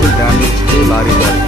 for damage to lorry body.